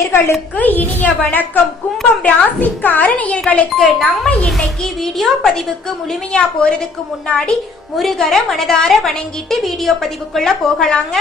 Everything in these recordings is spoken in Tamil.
நேயர்களுக்கு இனிய வணக்கம். கும்பம் ராசிக்கார நேயர்களுக்கு நம்ம இன்னைக்கு வீடியோ பதிவுக்கு முழுமையா போறதுக்கு முன்னாடி முருகரை மனதார வணங்கிட்டு வீடியோ பதிவுக்குள்ள போகலாங்க.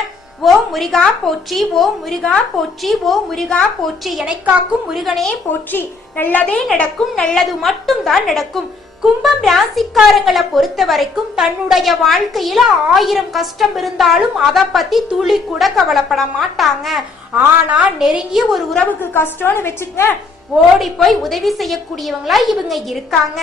ஓ முருகா போற்றி ஓ முருகா போற்றி ஓ முருகா போற்றி எனக்காக்கும் முருகனே போற்றி. நல்லதே நடக்கும் நல்லது மட்டும் தான் நடக்கும். கும்பம் ராசிக்காரங்களை பொறுத்த வரைக்கும் தன்னுடைய வாழ்க்கையில ஆயிரம் கஷ்டம் இருந்தாலும் அதை பத்தி துளி கூட கவலைப்பட மாட்டாங்க. ஆனா நெருங்கிய ஒரு உறவுக்கு கஷ்டம்னு வச்சுக்கங்க. ஓடி போய் உதவி செய்யக்கூடியவங்களா இவங்க இருக்காங்க.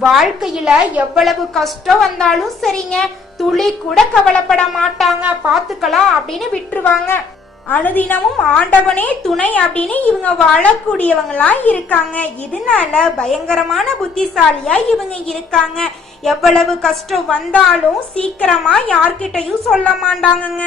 வாழ்க்கையில எவ்வளவு கஷ்டம் வந்தாலும் சரிங்க. துளி கூட கவலைப்பட மாட்டாங்க. பாத்துக்கலாம் அப்படின்னு விட்டுருவாங்க. அனுதினமும் ஆண்டவனே துணை அப்படின்னு இவங்க வாழக்கூடியவங்களா இருக்காங்க. இதனால பயங்கரமான புத்திசாலியா இவங்க இருக்காங்க. எவ்வளவு கஷ்டம் வந்தாலும் சீக்கிரமா யார்கிட்டயும் சொல்ல மாட்டாங்கங்க.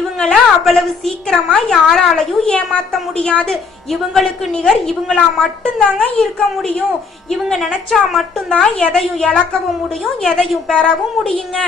இவங்கள அவ்வளவு சீக்கிரமா யாராலையும் ஏமாத்த முடியாது. இவங்களுக்கு நிகர் இவங்களா மட்டும்தாங்க இருக்க முடியும். இவங்க நினைச்சா மட்டும்தான் எதையும் இழக்கவும் முடியும் எதையும் பெறவும் முடியுங்க.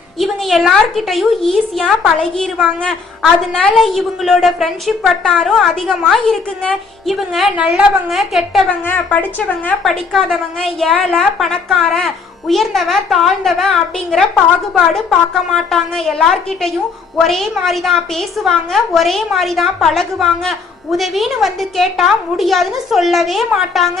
இவங்க எல்லார்கிட்டையும் ஈஸியா பழகிடுவாங்க அதனால இவங்களோட ஃப்ரெண்ட்ஷிப் வட்டாரம் அதிகமா இருக்குங்க. இவங்க நல்லவங்க கெட்டவங்க படிச்சவங்க படிக்காதவங்க ஏழை பணக்காரன் உயர்ந்தவன் தாழ்ந்தவன் அப்படிங்கிற பாகுபாடு பார்க்க மாட்டாங்க. எல்லார்கிட்டையும் ஒரே மாதிரி தான் பேசுவாங்க ஒரே மாதிரி தான் பழகுவாங்க. உதவின்னு வந்து கேட்டா முடியாதுன்னு சொல்லவே மாட்டாங்க.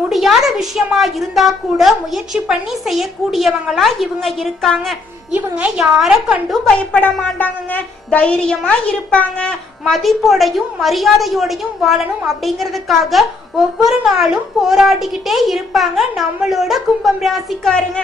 முடியாத விஷயமா இருந்தா கூட முயற்சி பண்ணி செய்யக்கூடியவங்களா இவங்க இருக்காங்க. இவங்க யார கண்டும் பயப்பட மாட்டாங்கங்க. தைரியமா இருப்பாங்க. மதிப்போடையும் மரியாதையோடையும் வாழணும் அப்படிங்கிறதுக்காக ஒவ்வொரு நாளும் போராடிக்கிட்டே இருப்பாங்க நம்மளோட கும்பம் ராசிக்காரங்க.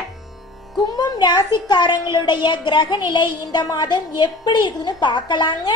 கும்பம் ராசிக்காரங்களுடைய கிரக நிலை இந்த மாதம் எப்படி இருக்குதுன்னு பார்க்கலாங்க.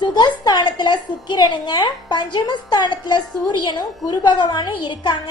சுகஸ்தானத்துல சுக்கிரனுங்க பஞ்சமஸ்தானத்துல சூரியனும் குரு பகவானும் இருக்காங்க.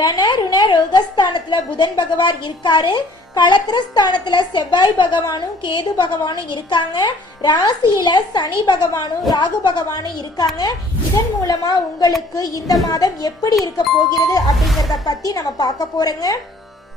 ரண ருண ரோகஸ்தானத்துல புதன் பகவான் இருக்காரு. களத்திரஸ்தானத்துல செவ்வாய் பகவானும் கேது பகவானும் இருக்காங்க. ராசியில சனி பகவானும் ராகு பகவானும் இருக்காங்க. இதன் மூலமா உங்களுக்கு இந்த மாதம் எப்படி இருக்க போகிறது அப்படிங்கறத பத்தி நம்ம பார்க்க போறோங்க.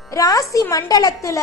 ராசி மண்டலத்துல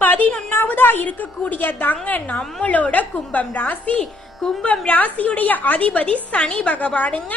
பதினொன்னாவதா இருக்கக்கூடிய தாங்க நம்மளோட கும்பம் ராசி. கும்பம் ராசியுடைய அதிபதி சனி பகவானுங்க.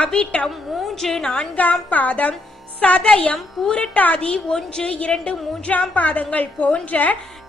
அவிட்டம் மூன்று நான்காம் பாதம். சதயம் பூரட்டாதி ஒன்று இரண்டு மூன்றாம் பாதங்கள் போன்ற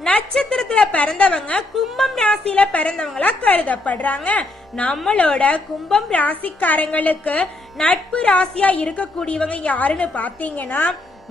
நட்சத்திரத்துல பிறந்தவங்க கும்பம் ராசியில பிறந்தவங்களா கருதப்படுறாங்க. நம்மளோட கும்பம் ராசிக்காரங்களுக்கு நட்பு ராசியா இருக்கக்கூடியவங்க யாருன்னு பாத்தீங்கன்னா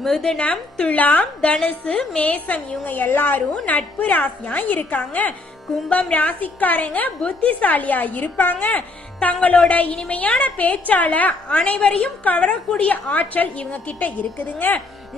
மிதுனம் துலாம் தனுசு மேசம் இவங்க எல்லாரும் நட்பு ராசியா இருக்காங்க. கும்பம் ராசிக்காரங்க புத்திசாலியா இருப்பாங்க. தங்களோட இனிமையான பேச்சால அனைவரையும் கவரக்கூடிய ஆற்றல் இவங்க கிட்ட இருக்குதுங்க.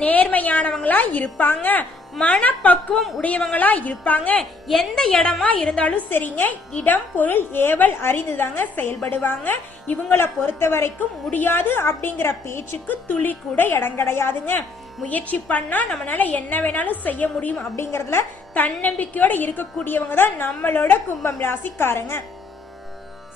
நேர்மையானவங்களா இருப்பாங்க. மனப்பக்குவம் உடையவங்களா இருப்பாங்க. எந்த இடமா இருந்தாலும் சரிங்க. இடம் பொருள் ஏவல் அறிந்துதாங்க செயல்படுவாங்க. இவங்களை பொறுத்த வரைக்கும் முடியாது அப்படிங்கிற பேச்சுக்கு துளி கூட இடம் கிடையாதுங்க. முயற்சி பண்ணா நம்மளால என்ன வேணாலும் செய்ய முடியும் அப்படிங்கறதுல தன்னம்பிக்கையோட இருக்கக்கூடியவங்க தான் நம்மளோட கும்பம் ராசிக்காரங்க.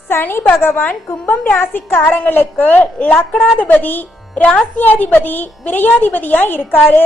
சனி பகவான் கும்பம் ராசிக்காரங்களுக்கு லக்னாதிபதி ராசியாதிபதி விரையாதிபதியா இருக்காரு.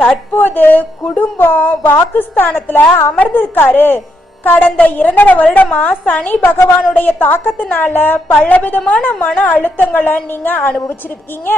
தற்போது குடும்பம் வாக்குஸ்தானத்துல அமர்ந்திருக்காரு. கடந்த இரண்டரை வருடமா சனி பகவானுடைய தாக்கத்தினால பலவிதமான மன அழுத்தங்களை நீங்க அனுபவிச்சிருக்கீங்க.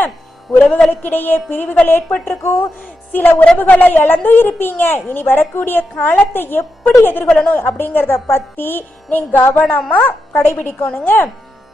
உறவுகளுக்கிடையே பிரிவுகள் ஏற்பட்டிருக்கும் சில உறவுகளை இழந்தும் இருப்பீங்க. இனி வரக்கூடிய காலத்தை எப்படி எதிர்கொள்ளணும் அப்படிங்கறத பத்தி நீங்கள் கவனமா கடைபிடிக்கணுங்க.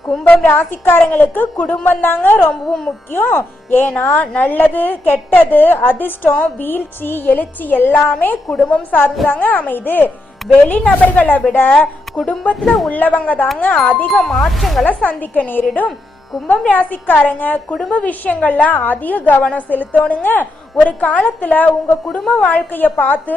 கும்பம் ராசிக்காரங்களுக்கு குடும்பம் தாங்க ரொம்பவும் முக்கியம். ஏன்னா நல்லது கெட்டது அதிர்ஷ்டம் வீழ்ச்சி எழுச்சி எல்லாமே குடும்பம் சார்ந்தாங்க அமைது வெளிநபர்களை விட குடும்பத்துல உள்ளவங்க தாங்க அதிக மாற்றங்களை சந்திக்க நேரிடும். கும்பம் ராசிக்காரங்க குடும்ப விஷயங்கள்ல அதிக கவனம் செலுத்தணுங்க. ஒரு காலத்துல உங்க குடும்ப வாழ்க்கைய பார்த்து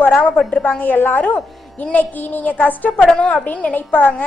பொறாமப்பட்டிருப்பாங்க எல்லாரும். இன்னைக்கு நீங்க கஷ்டப்படணும் அப்படின்னு நினைப்பாங்க.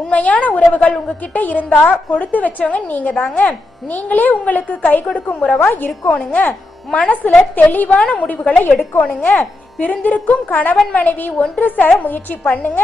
உண்மையான உறவுகள் உங்ககிட்ட இருந்தா கொடுத்து வச்சவங்க நீங்க தாங்க நீங்களே உங்களுக்கு கை கொடுக்கும் உறவா இருக்கணுங்க. மனசுல தெளிவான முடிவுகளை எடுக்கணுங்க. பிரிந்திருக்கும் கணவன் மனைவி ஒன்று சேர முயற்சி பண்ணுங்க.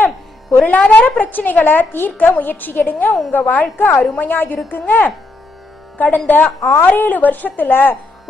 பொருளாதார பிரச்சனைகளை தீர்க்க முயற்சி எடுங்க உங்க வாழ்க்கை அருமையா இருக்குங்க கடந்த ஆறேழு வருஷத்துல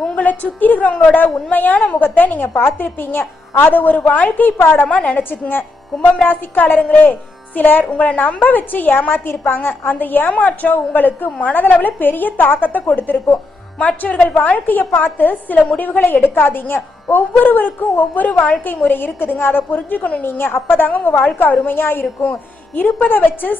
உங்களை சுத்தி இருக்கிறவங்களோட உண்மையான முகத்தை நீங்க பார்த்துருப்பீங்க. அதை ஒரு வாழ்க்கை பாடமா நினைச்சுக்குங்க. கும்பம் ராசிக்காரருங்களே சிலர் உங்களை நம்ப வச்சு ஏமாத்திருப்பாங்க அந்த ஏமாற்றம் உங்களுக்கு மனதளவில் பெரிய தாக்கத்தை கொடுத்துருக்கும். மற்றவர்கள் வாழ்க்கையை பார்த்து சில முடிவுகளை எடுக்காதீங்க. ஒவ்வொருவருக்கும் ஒவ்வொரு வாழ்க்கை முறை இருக்குதுங்க. அதை புரிஞ்சுக்கணும் நீங்க. அப்பதாங்க உங்க வாழ்க்கை அருமையா இருக்கும். இருப்பதை வச்சு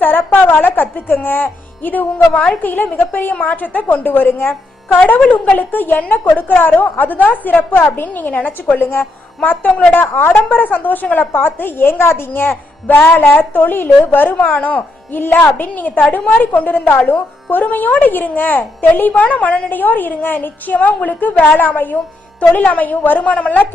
சிறப்பா வாழ கத்துக்கங்க. இது உங்க வாழ்க்கையில மிகப்பெரிய மாற்றத்தை கொண்டு வருங்க. கடவுள் உங்களுக்கு என்ன கொடுக்குறாரோ அதுதான் சிறப்பு அப்படின்னு நீங்க நினைச்சு கொள்ளுங்க. மற்றவங்களோட ஆடம்பர சந்தோஷங்களை பார்த்து ஏங்காதீங்க. வேலை தொழில் வருமானம் இல்ல அப்படின்னு நீங்க தடுமாறி கொண்டிருந்தாலும் பொறுமையோடு இருங்க. தெளிவான மனநிலையோடு இருங்க. நிச்சயமா உங்களுக்கு வேலை அமையும். தொழில் அமையும் வருமானம் எல்லாம்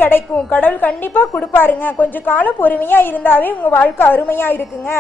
கிடைக்கும். கடவுள் கண்டிப்பா கொடுப்பாருங்க. கொஞ்சம் காலம் பொறுமையா இருந்தாவே உங்க வாழ்க்கை அருமையா இருக்குங்க.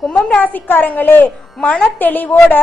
கும்பம் ராசிக்காரங்களே மன தெளிவோட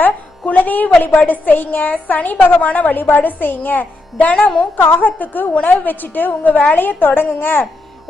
குலதெய்வ வழிபாடு செய்யுங்க. சனி பகவான வழிபாடு செய்யுங்க. தினமும் காகத்துக்கு உணவு வச்சுட்டு உங்க வேலையை தொடங்குங்க.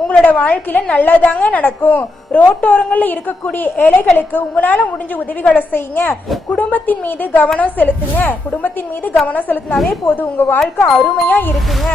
உங்களோட வாழ்க்கையில நல்லதாங்க நடக்கும். ரோட்டோரங்களில் இருக்கக்கூடிய ஏழைகளுக்கு உங்களால முடிஞ்ச உதவிகளை செய்யுங்க. குடும்பத்தின் மீது கவனம் செலுத்துங்க. குடும்பத்தின் மீது கவனம் செலுத்தினாவே போதும். உங்க வாழ்க்கை அருமையா இருக்குங்க.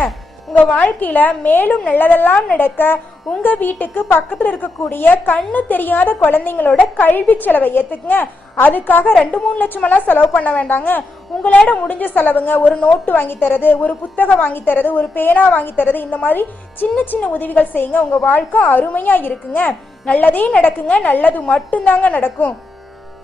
உங்க வாழ்க்கையில மேலும் நல்லதெல்லாம் நடக்க உங்க வீட்டுக்கு பக்கத்துல இருக்கக்கூடிய கண்ணு தெரியாத குழந்தைங்களோட கல்வி செலவை ஏத்துக்குங்க. அதுக்காக ரெண்டு மூணு லட்சம் எல்லாம் செலவு பண்ண வேண்டாங்க. உங்களோட முடிஞ்ச செலவுங்க ஒரு நோட்டு வாங்கி தரது ஒரு புத்தகம் வாங்கி தரது ஒரு பேனா வாங்கி தரது இந்த மாதிரி சின்ன சின்ன உதவிகள் செய்யுங்க. உங்க வாழ்க்கை அருமையா இருக்குங்க. நல்லதே நடக்குங்க. நல்லது மட்டும்தாங்க நடக்கும்.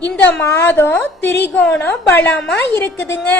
இந்த மாதம் திரிகோணம் பலமா இருக்குதுங்க.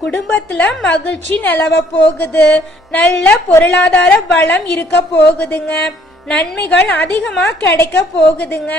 குடும்பத்துல மகிழ்ச்சி நிலவ போகுது. நல்ல பொருளாதார பலம் இருக்க போகுதுங்க. நன்மைகள் அதிகமா கிடைக்க போகுதுங்க.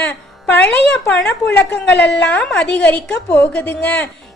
பழைய பணப்புழக்கங்கள் எல்லாம் அதிகரிக்க போகுதுங்க.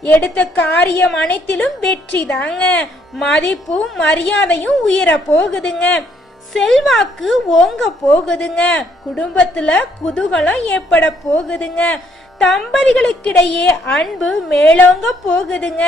எடுத்த காரியம் அனைத்திலும் வெற்றி தாங்க. மதிப்பும் மரியாதையும் உயர போகுதுங்க. செல்வாக்கு ஓங்க போகுதுங்க. குடும்பத்துல குதூகலம் ஏற்பட போகுதுங்க. தம்பதிகளுக்கிடையே அன்பு மேலோங்க போகுதுங்க.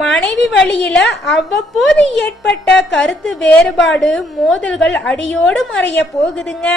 மனைவி வழியில அவ்வப்போது ஏற்பட்ட கருத்து வேறுபாடு மோதல்கள் அடியோடு மறைய போகுதுங்க.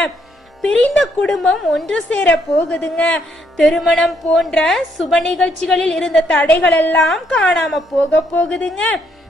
பிரிந்த குடும்பம் ஒன்று சேர போகுதுங்க. திருமணம் போன்ற சுப நிகழ்ச்சிகளில் இருந்த தடைகள் எல்லாம் காணாம போக போகுதுங்க.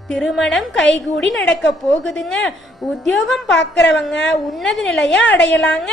திருமணம் கைகூடி நடக்க போகுதுங்க. உத்தியோகம் பாக்குறவங்க உன்னத நிலைய அடையலாங்க.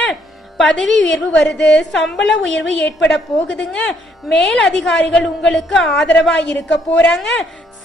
பதவி உயர்வு வருது சம்பள உயர்வு ஏற்பட போகுதுங்க. மேல் அதிகாரிகள் உங்களுக்கு ஆதரவா இருக்க போறாங்க.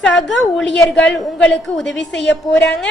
சக ஊழியர்கள் உங்களுக்கு உதவி செய்ய போறாங்க.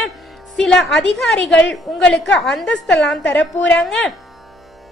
சில அதிகாரிகள் உங்களுக்கு அந்தஸ்தெல்லாம் தர போறாங்க.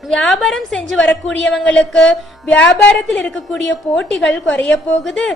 வியாபாரம் செஞ்சு வரக்கூடியவங்களுக்கு வியாபாரத்தில் இருக்கக்கூடிய போட்டிகள் குறைய போகுது.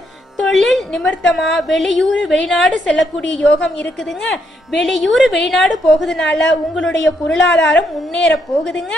தொழில் நிமித்தமா வெளியூர் வெளிநாடு செல்லக்கூடிய யோகம் இருக்குதுங்க. வெளியூர் வெளிநாடு போகுதுனால உங்களுடைய பொருளாதாரம் முன்னேற போகுதுங்க.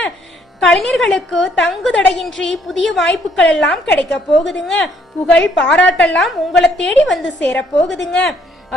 கலைஞர்களுக்கு தங்கு தடையின்றி புதிய வாய்ப்புகள் எல்லாம் கிடைக்க போகுதுங்க. புகழ் பாராட்டெல்லாம் உங்களை தேடி வந்து சேர போகுதுங்க.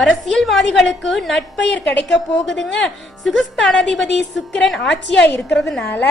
அரசியல்வாதிகளுக்கு நட்பெயர் கிடைக்க போகுதுங்க. சுகஸ்தானாதிபதி சுக்கிரன் ஆட்சியா இருக்கிறதுனால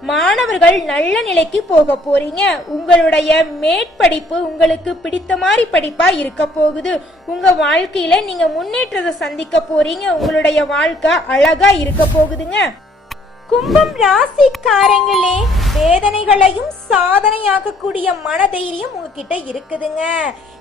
மாணவர்கள் நல்ல நிலைக்கு போக போறீங்க. உங்களுடைய மேற்படிப்பு உங்களுக்கு பிடித்த மாதிரி படிப்பா இருக்க போகுது. உங்க வாழ்க்கையில நீங்க முன்னேற்றத்தை சந்திக்க போறீங்க. உங்களுடைய வாழ்க்கை அழகா இருக்க போகுதுங்க. கும்பம் ராசிக்காரங்களே வேதனைகளையும் சாதனையாக்கக்கூடிய மனதைரியம் உங்ககிட்ட இருக்குதுங்க.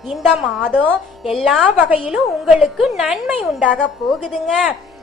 இந்த மாதம் எல்லா வகையிலும் உங்களுக்கு நன்மை உண்டாக போகுதுங்க.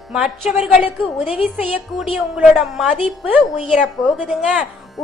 மற்றவர்களுக்கு உதவி செய்யக்கூடிய உங்களோட மதிப்பு உயர போகுதுங்க.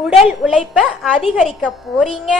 உடல் உழைப்ப அதிகரிக்க போறீங்க.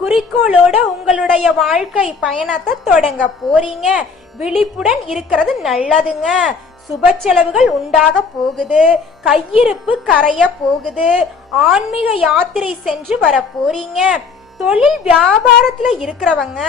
குறிக்கோளோட உங்களுடைய வாழ்க்கை பயணத்தை தொடங்க போறீங்க. விழிப்புடன் இருக்கிறது நல்லதுங்க. சுப செலவுகள் உண்டாக போகுது. கையிருப்பு கரைய போகுது. ஆன்மீக யாத்திரை சென்று வர போறீங்க. தொழில் வியாபாரத்துல இருக்கிறவங்க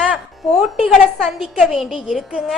போட்டிகளை சந்திக்க வேண்டி இருக்குங்க.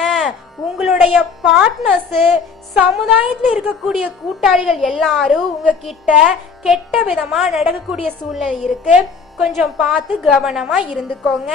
உங்களுடைய பார்ட்னர்ஸ் சமுதாயத்துல இருக்கக்கூடிய கூட்டாளிகள் எல்லாரும் உங்ககிட்ட கெட்ட விதமா நடக்கக்கூடிய சூழ்நிலை இருக்கு. கொஞ்சம் பார்த்து கவனமா இருந்துக்கோங்க.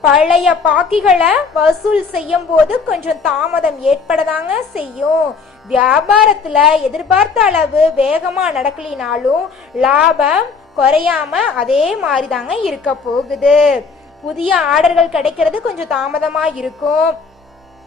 பழைய பாக்கிகளை வசூல் செய்யும் போது கொஞ்சம் தாமதம் ஏற்படதாங்க செய்யும். வியாபாரத்துல எதிர்பார்த்த அளவு வேகமா நடக்கலினாலும் லாபம் குறையாம அதே மாதிரி தாங்க இருக்க போகுது. புதிய ஆர்டர்கள் கிடைக்கிறது கொஞ்சம் தாமதமா இருக்கும்.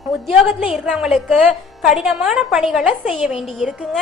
உத்தியோகத்துல இருக்கிறவங்களுக்கு கடினமான பணிகளை செய்ய வேண்டி இருக்குங்க.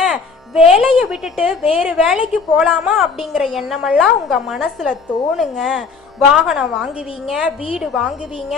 வேலையை விட்டுட்டு வேறு வேலைக்கு போகலாமா அப்படிங்கிற எண்ணமெல்லாம் உங்க மனசுல தோணுங்க. வாகனம் வாங்குவீங்க வீடு வாங்குவீங்க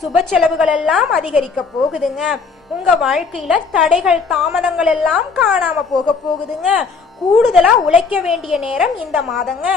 சுப செலவுகள் எல்லாம் அதிகரிக்க போகுதுங்க. உங்க வாழ்க்கையில தடைகள் தாமதங்கள் எல்லாம் காணாம போக போகுதுங்க. கூடுதலா உழைக்க வேண்டிய நேரம் இந்த மாதங்க.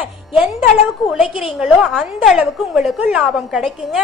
எந்த அளவுக்கு உழைக்கிறீங்களோ அந்த அளவுக்கு உங்களுக்கு லாபம் கிடைக்குங்க.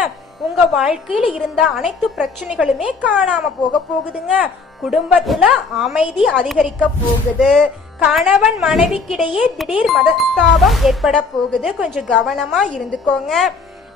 உங்க வாழ்க்கையில் இருந்த அனைத்து பிரச்சனைகளுமே காணாம போக போகுதுங்க. குடும்பத்துல அமைதி அதிகரிக்க போகுது. கணவன் மனைவிக்கிடையே திடீர் மதஸ்தாபம் ஏற்பட போகுது. கொஞ்சம் கவனமா இருந்துக்கோங்க.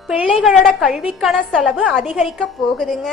பிள்ளைகளோட கல்விக்கான செலவு அதிகரிக்க போகுதுங்க.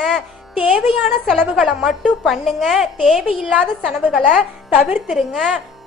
தேவையான செலவுகளை மட்டும் பண்ணுங்க. தேவையில்லாத செலவுகளை தவிர்த்துருங்க.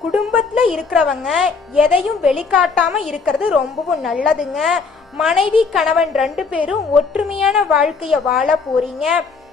குடும்பத்துல இருக்கிறவங்க எதையும் வெளிக்காட்டாம இருக்கிறது ரொம்பவும் நல்லதுங்க. மனைவி கணவன் ரெண்டு பேரும் ஒற்றுமையான வாழ்க்கைய வாழ போறீங்க.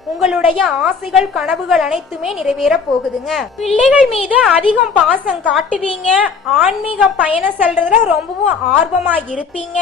உங்களுடைய ஆசைகள் கனவுகள் அனைத்துமே நிறைவேற போகுதுங்க. பிள்ளைகள் மீது அதிகம் பாசம் காட்டுவீங்க. ஆன்மீக பயணம் செல்றதுல ரொம்பவும் ஆர்வமா இருப்பீங்க.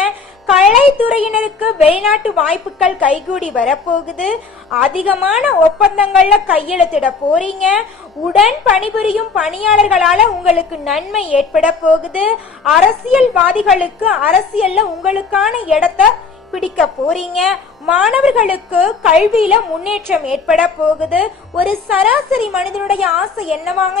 கலைத்துறையினருக்கு வெளிநாட்டு வாய்ப்புகள் கைகூடி வரப்போகுது அதிகமான ஒப்பந்தங்கள்ல கையெழுத்திட போறீங்க. உடன் பணிபுரியும் பணியாளர்களால உங்களுக்கு நன்மை ஏற்பட போகுது. அரசியல்வாதிகளுக்கு அரசியல்ல உங்களுக்கான இடத்தை பிடிக்க போறீங்க? மாணவர்களுக்கு கல்வியில முன்னேற்றம் ஏற்பட போகுது. ஒரு சராசரி மனிதனுடைய ஆசை என்னவாங்க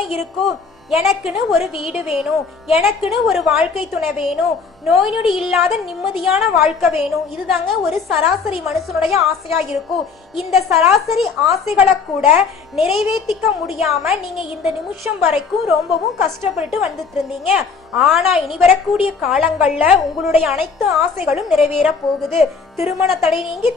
இருக்கும்? எனக்குன்னு ஒரு வீடு வேணும் எனக்குன்னு ஒரு வாழ்க்கை துணை வேணும் நோய் நொடி இல்லாத நிம்மதியான வாழ்க்கை வேணும். இதுதாங்க ஒரு சராசரி மனுஷனுடைய ஆசையா இருக்கும். இந்த சராசரி ஆசைகளை கூட நிறைவேற்றிக்க முடியாம நீங்க இந்த நிமிஷம் வரைக்கும் ரொம்பவும் கஷ்டப்பட்டு வந்துட்டு இருந்தீங்க. ஆனா இனி வரக்கூடிய காலங்கள்ல உங்களுடைய அனைத்து ஆசைகளும் நிறைவேற போகுது. திருமண தடை நீங்கி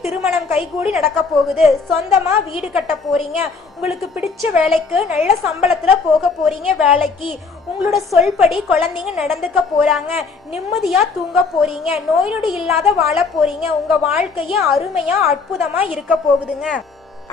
திருமணம் கைகூடி நடக்க போகுது. சொந்தமா வீடு கட்ட போறீங்க. உங்களுக்கு பிடிச்ச வேலைக்கு நல்ல சம்பளத்துல போக போறீங்க. வேலைக்கு உங்களோட சொல்படி குழந்தைங்க நடந்துக்க போறாங்க. நிம்மதியா தூங்க போறீங்க. நோய் நொடி இல்லாத வாழ போறீங்க. உங்க வாழ்க்கையும் அருமையா அற்புதமா இருக்க போகுதுங்க.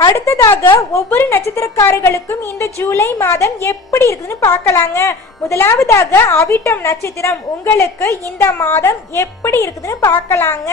அடுத்ததாக ஒவ்வொரு நட்சத்திரக்காரர்களுக்கும் இந்த ஜூலை மாதம் எப்படி இருக்குதுன்னு பார்க்கலாங்க. முதலாவதாக அவிட்டம் நட்சத்திரம். உங்களுக்கு இந்த மாதம் எப்படி இருக்குதுன்னு பார்க்கலாங்க.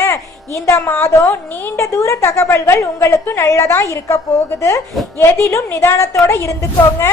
இந்த மாதம் நீண்ட தூர தகவல்கள் உங்களுக்கு நல்லதா இருக்க போகுது. எதிலும் நிதானத்தோட இருந்துக்கோங்க.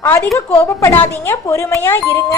அதிக கோபப்படாதீங்க பொறுமையா இருங்க.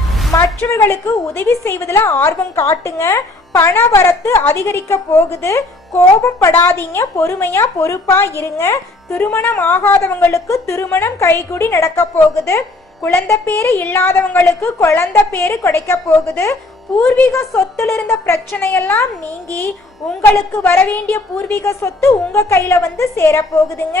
மற்றவர்களுக்கு உதவி செய்வதில் ஆர்வம் காட்டுங்க. பண வரத்து அதிகரிக்க போகுது. கோபப்படாதீங்க பொறுமையா பொறுப்பா இருங்க. திருமணம் ஆகாதவங்களுக்கு திருமணம் கைகூடி நடக்க போகுது. குழந்தை பேரு இல்லாதவங்களுக்கு குழந்தை பேரு கிடைக்க போகுது. பூர்வீக சொத்துல இருந்த பிரச்சனையெல்லாம் நீங்கி உங்களுக்கு வர வேண்டிய பூர்வீக சொத்து உங்க கையில வந்து சேர போகுதுங்க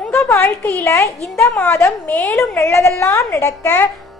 உங்க வாழ்க்கையில இந்த மாதம் மேலும் நல்லதெல்லாம் நடக்க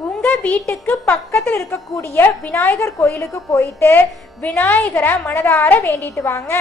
உங்க வீட்டுக்கு பக்கத்துல இருக்கக்கூடிய விநாயகர் கோயிலுக்கு போயிட்டு விநாயகரை மனதார வேண்டிட்டு வாங்க.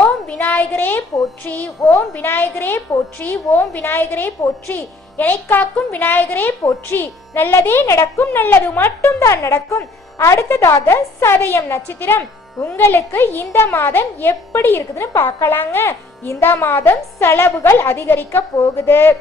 ஓம் விநாயகரே போற்றி ஓம் விநாயகரே போற்றி ஓம் விநாயகரே போற்றி. என்னை காக்கும் விநாயகரே போற்றி. நல்லதே நடக்கும் நல்லது மட்டும்தான் நடக்கும். அடுத்ததாக சதயம் நட்சத்திரம். உங்களுக்கு இந்த மாதம் எப்படி இருக்குதுன்னு பார்க்கலாங்க. இந்த மாதம் செலவுகள் அதிகரிக்க போகுது.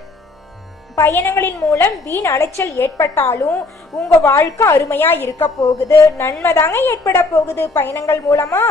பயணங்களின் மூலம் வீண் அலைச்சல் ஏற்பட்டாலும் உங்க வாழ்க்கை அருமையா இருக்க போகுது. நன்மைதாங்க ஏற்பட போகுது. பயணங்கள் மூலமா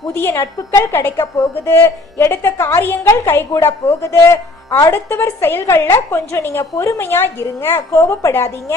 புதிய நட்புகள் கிடைக்க போகுது. எடுத்த காரியங்கள் கைகூட போகுது. அடுத்தவர் செயல்கள்ல கொஞ்சம் நீங்க பொறுமையா இருங்க. கோபப்படாதீங்க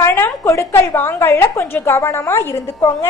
பணம் கொடுக்கல் வாங்கல்ல கொஞ்சம் கவனமா இருந்துக்கோங்க.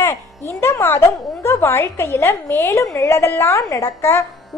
இந்த மாதம் உங்க வாழ்க்கையில மேலும் நல்லதெல்லாம் நடக்க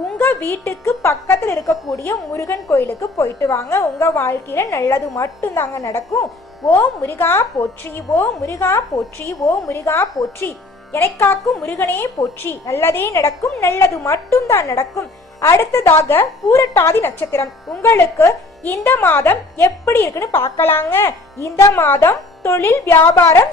உங்க வீட்டுக்கு பக்கத்துல இருக்கக்கூடிய முருகன் கோயிலுக்கு போயிட்டு வாங்க. உங்க வாழ்க்கையில நல்லது மட்டும்தாங்க நடக்கும். ஓ முருகா போற்றி ஓ முருகா போற்றி ஓ முருகா போற்றி. எனக்காக்கும் முருகனே போற்றி. நல்லதே நடக்கும் நல்லது மட்டும்தான் நடக்கும். அடுத்ததாக பூரட்டாதி நட்சத்திரம். உங்களுக்கு இந்த மாதம் எப்படி இருக்குன்னு பார்க்கலாங்க. இந்த மாதம் தொழில் வியாபாரம்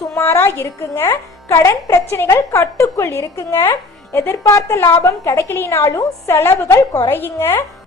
சுமாரா இருக்குங்க. கடன் பிரச்சனைகள் கட்டுக்குள் இருக்குங்க. எதிர்பார்த்த லாபம் கிடைக்கலினாலும் செலவுகள் குறையுங்க.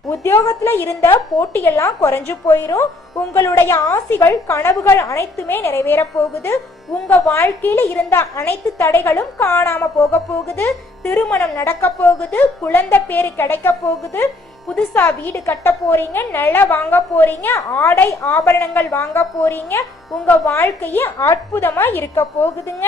உத்தியோகத்துல இருந்த போட்டியெல்லாம் குறைஞ்சு போயிரும். உங்களுடைய ஆசைகள் கனவுகள் அனைத்துமே நிறைவேற போகுது. உங்க வாழ்க்கையில இருந்த அனைத்து தடைகளும் காணாம போக போகுது. திருமணம் நடக்க போகுது. குழந்தை பேரு கிடைக்க போகுது. புதுசா வீடு கட்ட போறீங்க நில வாங்க போறீங்க ஆடை ஆபரணங்கள் வாங்க போறீங்க உங்க வாழ்க்கையே அற்புதமா இருக்க போகுதுங்க.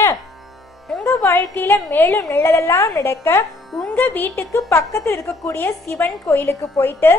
உங்க வாழ்க்கையில மேலும் நல்லதெல்லாம் நடக்க உங்க வீட்டுக்கு பக்கத்துல இருக்கக்கூடிய சிவன் கோயிலுக்கு போயிட்டு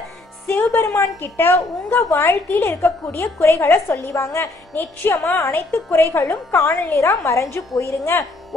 சிவபெருமான் கிட்ட உங்க வாழ்க்கையில இருக்கக்கூடிய குறைகளை சொல்லிவாங்க. நிச்சயமா அனைத்து குறைகளும் காணல் நீரா மறைஞ்சு போயிருங்க.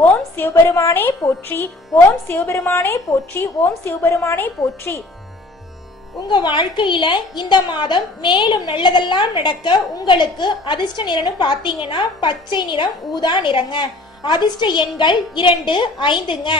ஓம் சிவபெருமானே போற்றி ஓம் சிவபெருமானே போற்றி ஓம் சிவபெருமானே போற்றி. உங்க வாழ்க்கையில இந்த மாதம் மேலும் நல்லதெல்லாம் நடக்க உங்களுக்கு அதிர்ஷ்ட நிறம்னு பாத்தீங்கன்னா பச்சை நிறம் ஊதா நிறங்க. அதிர்ஷ்ட எண்கள் இரண்டு ஐந்துங்க.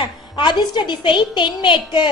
அதிர்ஷ்ட திசை தென்மேற்கு.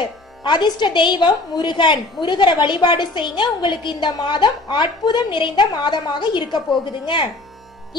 அதிர்ஷ்ட தெய்வம் முருகன். முருகரை வழிபாடு செய்யுங்க. உங்களுக்கு இந்த மாதம் அற்புதம் நிறைந்த மாதமாக இருக்க போகுதுங்க.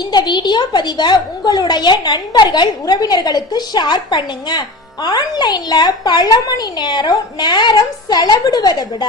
இந்த வீடியோ பதிவை உங்களுடைய நண்பர்கள் உறவினர்களுக்கு ஷேர் பண்ணுங்க. ஆன்லைன்ல பல மணி நேரம் நேரம் செலவிடுவதை விட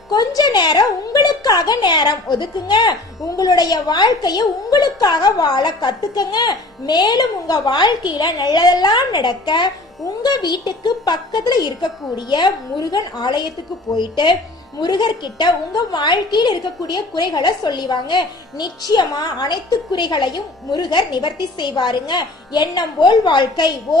கொஞ்ச நேரம் உங்களுக்காக நேரம் ஒதுக்குங்க. உங்களுடைய வாழ்க்கையை உங்களுக்காக வாழ கத்துக்கங்க. மேலும் உங்க வாழ்க்கையில நல்லதெல்லாம் நடக்க உங்க வீட்டுக்கு பக்கத்துல இருக்கக்கூடிய முருகன் ஆலயத்துக்கு போயிட்டு முருகர் கிட்ட உங்க வாழ்க்கையில் இருக்கக்கூடிய குறைகளை சொல்லிவாங்க. நிச்சயமா அனைத்து குறைகளையும் முருகர் நிவர்த்தி செய்வாருங்க. எண்ணம் போல் வாழ்க்கை. ஓ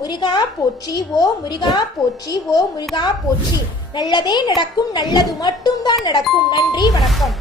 முருகா போற்றி ஓ முருகா போற்றி ஓ முருகா போற்றி. நல்லதே நடக்கும் நல்லது மட்டும்தான் நடக்கும். நன்றி வணக்கம்.